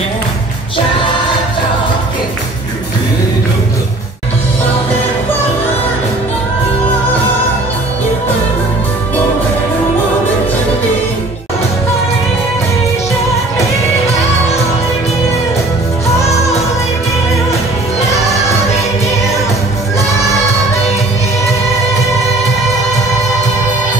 Yeah. Child talking.